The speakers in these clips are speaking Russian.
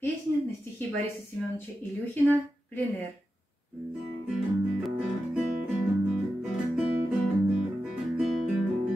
Песня на стихи Бориса Семеновича Илюхина «Пленер».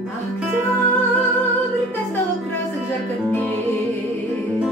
Октябрь достал красок жарко тлеть,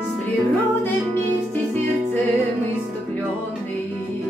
С природой вместе сердцем иступленный.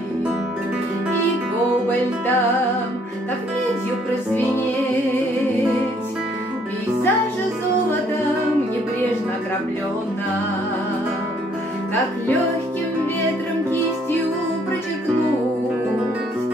И кобальтом, как медью прозвенеть, Пейзажа золотом небрежно окропленно, Как легким ветром кистью прочеркнуть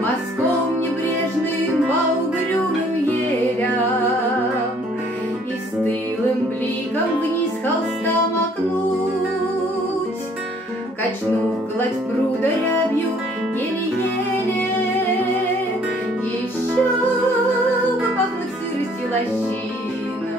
Мазком небрежным по угрюмым елям И стылым бликом вниз холста макнуть, Качнув гладь пруда рябью еле-еле, Еще бы пахнуть сыростью лощин.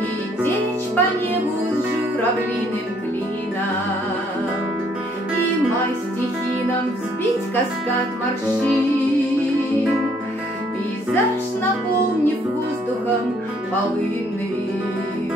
И течь по небу с журавлиным клином, И май стихином взбить каскад морщин, Пейзаж наполнив воздухом полынным.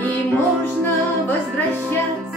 И можно возвращаться,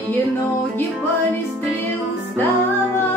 Чужие ноги по листве устала.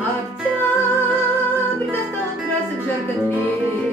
Октябрь достал красок жарко тлеть,